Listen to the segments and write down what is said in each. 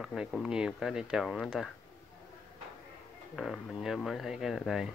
mặt này cũng nhiều cái để chọn đó ta. À, mình nhớ mới thấy cái này đây.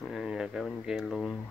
À, giờ cái bên kia luôn.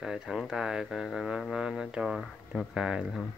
Cài thẳng tay nó nó nó cho cho cài không?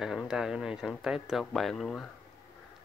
Cài thẳng tay cái này sẵn test cho các bạn luôn á.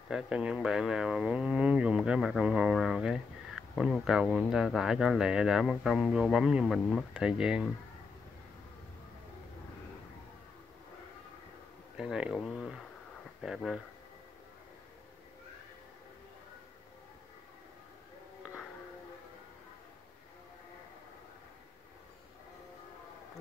Test cho những bạn nào mà muốn muốn dùng cái mặt đồng hồ nào cái, có nhu cầu người ta tải cho lẹ, đã mất công vô bấm như mình mất thời gian. Cái này cũng đẹp nè.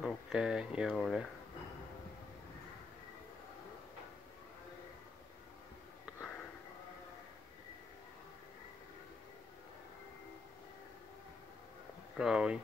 Ok, vô đó. Rồi.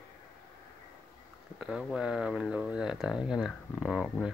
Ở qua mình lùi ra tới cái nè một nè.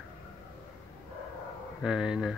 Hai nè.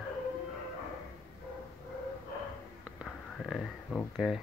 Hai, ok.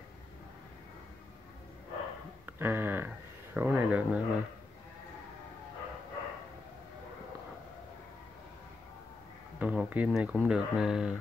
À số này được nữa mà. Đồng hồ kim này cũng được nè.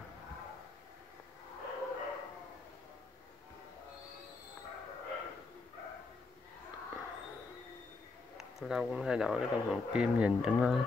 Lâu cũng thay đổi, cái đồng hồ kim nhìn cho nó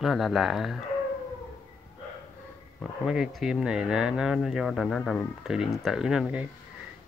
nó là lạ. Mấy cái kim này ra nó nó do là nó làm từ điện tử nên cái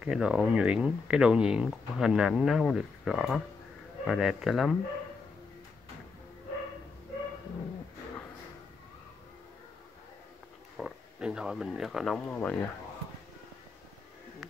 cái độ nhuyễn, cái độ nhuyễn của hình ảnh nó không được rõ và đẹp cho lắm. Điện thoại mình rất là nóng các bạn nha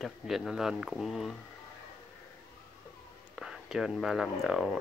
chắc dịch nó lên cũng trên 35 độ.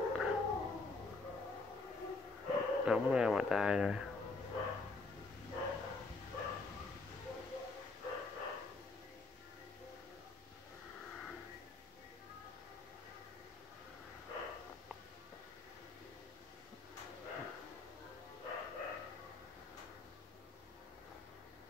Nóng ra ngoài tay rồi.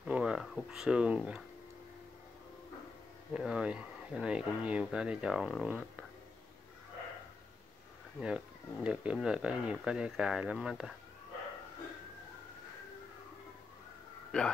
Wow, khúc xương kìa. Rồi cái này cũng nhiều cái để chọn luôn á giờ, giờ kiểm lại có nhiều cái để cài lắm á ta. Rồi.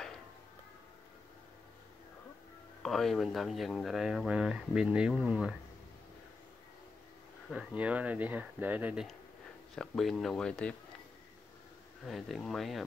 Ôi mình tạm dừng tại đây các bạn ơi. Pin yếu luôn rồi. À, nhớ đây đi ha. Để đây đi. Sạc pin rồi quay tiếp. Hai tiếng mấy rồi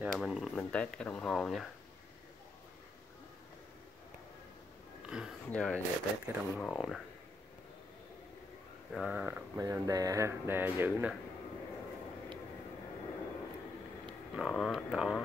giờ mình mình test cái đồng hồ nha. Ừ, giờ giờ test cái đồng hồ nè đó mình đè ha, đè giữ nè. Đó đó.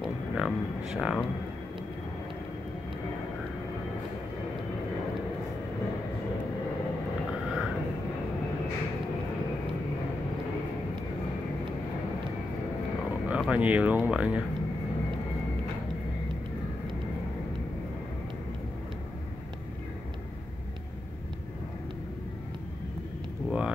Bốn năm, sáu. Rất là nhiều luôn các bạn nha.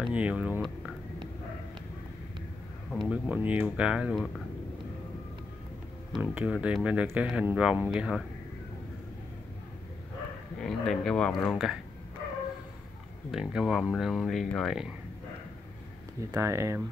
Quá nhiều luôn á. Không biết bao nhiêu cái luôn á. Mình chưa tìm ra được cái hình vòng kia thôi. Tìm cái vòng luôn cái. Tìm cái vòng luôn đi rồi chia tay em.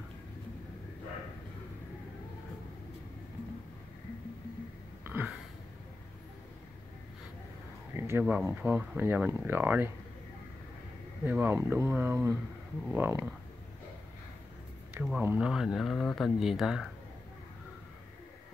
Cái vòng phải bây giờ mình gõ đi. Cái vòng đúng không? Vòng. Cái vòng nó thì nó, nó tên gì ta?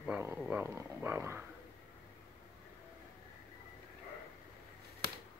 Vòng vòng vòng.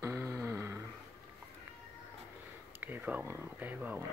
Uhm. cái vòng cái vòng.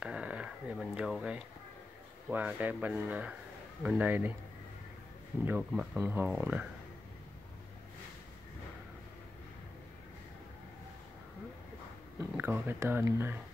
À thì mình vô cái qua cái bên à, bên đây đi vô cái mặt đồng hồ nè. Có cái tên này.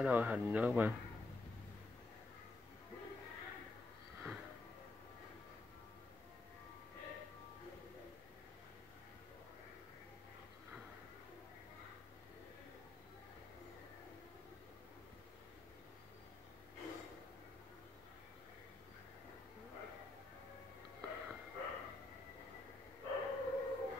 Có đôi hình nữa các bạn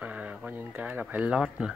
à có những cái là phải lót nè.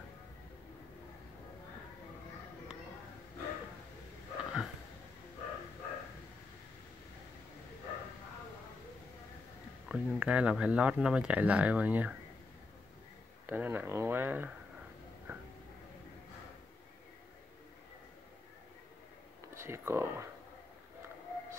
Có những cái là phải lót nó mới chạy lại rồi nha. Tại nó nặng quá. Sico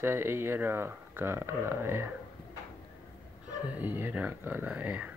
C I R C L E C I R C L E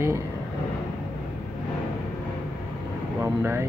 Đấy. Vòng đây.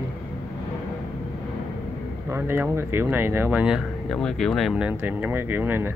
Nó, nó giống cái kiểu này nè các bạn nha. Giống cái kiểu này mình đang tìm giống cái kiểu này nè.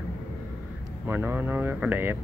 Mà nó nó rất là đẹp.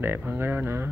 Đẹp hơn cái đó nữa.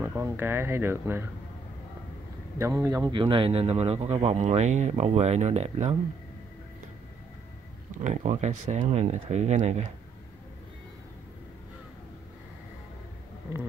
Mà con cái thấy được nè. Giống giống kiểu này nè mà nó có cái vòng ấy bảo vệ nó đẹp lắm. Có cái sáng này, này thử cái này coi.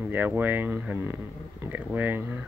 Dạ quen, hình dạ quen ha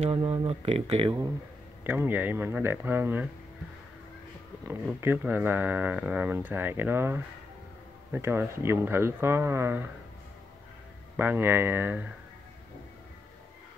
nó nó nó kiểu kiểu giống vậy mà nó đẹp hơn nữa lúc trước là là là mình xài cái đó, nó cho dùng thử có ba ngày à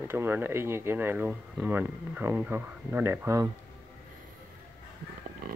nói chung là nó y như kiểu này luôn nhưng mà không thôi nó đẹp hơn.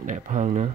Đẹp hơn nữa.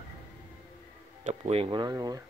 Độc quyền của nó luôn á.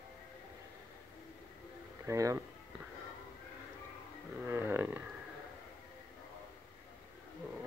Hay lắm.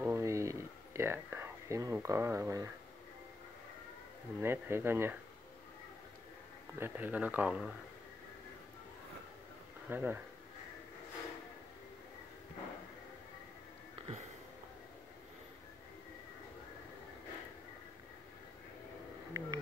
Ôi dạ kiếm không có rồi bạn mình nét thử coi nha. Nét thử coi nó còn không. Hết rồi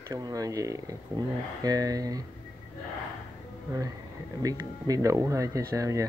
chung là gì cũng ok. Biết biết đủ thôi chứ sao giờ.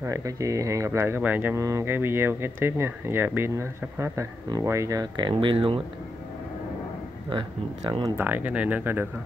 Rồi, có gì hẹn gặp lại các bạn trong cái video kế tiếp nha. Giờ pin nó sắp hết rồi, mình quay cho cạn pin luôn á. Rồi sẵn mình tải cái này nữa coi được không?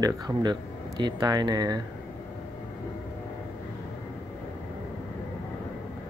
Được không được, chia tay nè.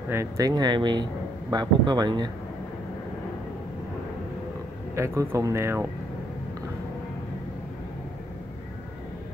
Này tiếng 23 phút các bạn nha cái cuối cùng nào?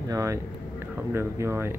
Rồi không được rồi.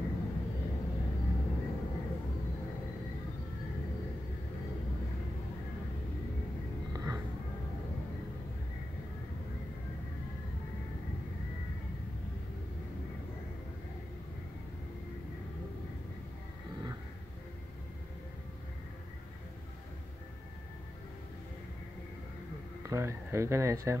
Rồi, thử cái này xem.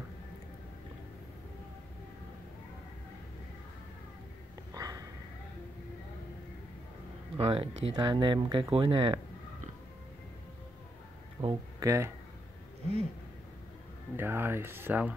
Rồi chia tay anh em cái cuối nè. Ok. Rồi, xong.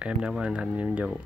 Em đã hoàn thành nhiệm vụ.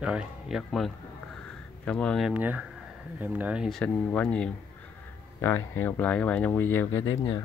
Rồi, rất mừng. Cảm ơn em nhé. Em đã hy sinh quá nhiều. Rồi, hẹn gặp lại các bạn trong video kế tiếp nha.